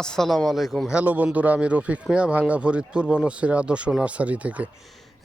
আসসালামু আলাইকুম। হ্যালো বন্ধুরা, আমি রফিক মিয়া, ভাঙ্গা ফরিদপুর বনশ্রী আদর্শ নার্সারি থেকে।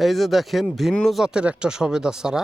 এই যে দেখেন, ভিন্ন জাতের একটা সবেদা চারা।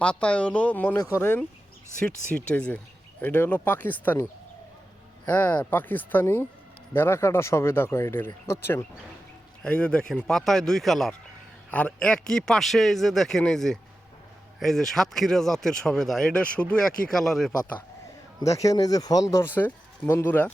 পাতায় হলো, মনে করেন সিট সিট এই যে। এটা হলো পাকিস্তানি। হ্যাঁ পাকিস্তানি বেড়াকাটা সবেদা কয় এটারে বুঝছেন? এই যে দেখেন, পাতায় দুই কালার। আর একই পাশে এই যে দেখেন, এই যে এই যে সাতক্ষীরা জাতের সবেদা। এটা শুধু একই কালারের পাতা। দেখেন, এই যে ফল ধরছে, বন্ধুরা।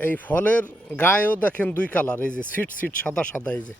এই ফলের গায়েও দেখেন দুই কালার, এই যে সিট সিট সাদা সাদা, এই যে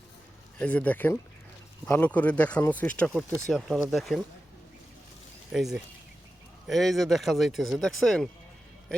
এই যে দেখেন, ভালো করে দেখানোর চেষ্টা করতেছি আপনারা দেখেন, এই যে এই যে দেখা যাইতেছে, দেখছেন?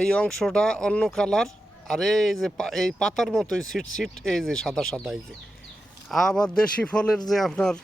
এই অংশটা অন্য কালার, আর এই যে এই পাতার মতোই সিট সিট এই যে সাদা সাদা, এই যে। আবার দেশি ফলের যে আপনার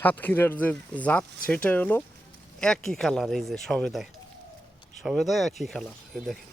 সাতক্ষীরার যে জাত, সেটা হলো একই কালার, এই যে সবেদায় সবেদায় একই কালার, এই দেখেন।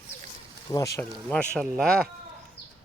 মার্শাল্লাহ মার্শাল্লাহ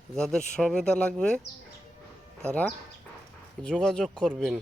যাদের সবেদা লাগবে, তারা যোগাযোগ করবেন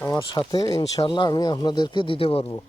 আমার সাথে। ইনশাল্লাহ আমি আপনাদেরকে দিতে পারব।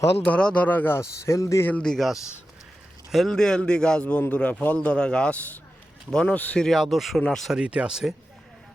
ফল ধরা ধরা গাছ, হেলদি হেলদি গাছ, হেলদি হেলদি গাছ বন্ধুরা, ফল ধরা গাছ। বনশ্রী আদর্শ নার্সারিতে আছে।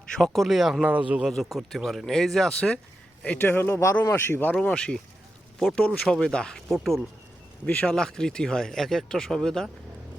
সকলেই আপনারা যোগাযোগ করতে পারেন। এই যে আছে, এটা হলো বারো মাসি বারো মাসি। পটল সবেদা, পটল। বিশাল আকৃতি হয়। এক একটা সবেদা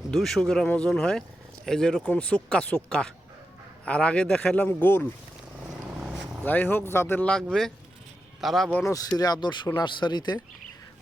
দুইশো গ্রাম ওজন হয়। এই যে এরকম চুক্কা চুক্কা আর আগে দেখাইলাম গোল। যাই হোক, যাদের লাগবে, তারা বনশ্রী আদর্শ নার্সারিতে।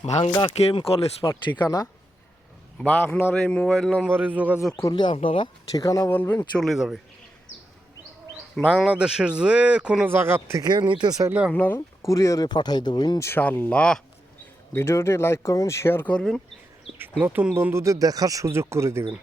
ভাঙ্গা কেম কলেজ পার ঠিকানা। বা আপনার এই মোবাইল নম্বরে যোগাযোগ করলে আপনারা ঠিকানা বলবেন, চলে যাবে। বাংলাদেশের যে কোনো জায়গার থেকে নিতে চাইলে আপনারা কুরিয়ারে পাঠাই দেবো ইনশাল্লাহ ভিডিওটি লাইক, কমেন্ট, শেয়ার করবেন। নতুন বন্ধুদের দেখার সুযোগ করে দেবেন।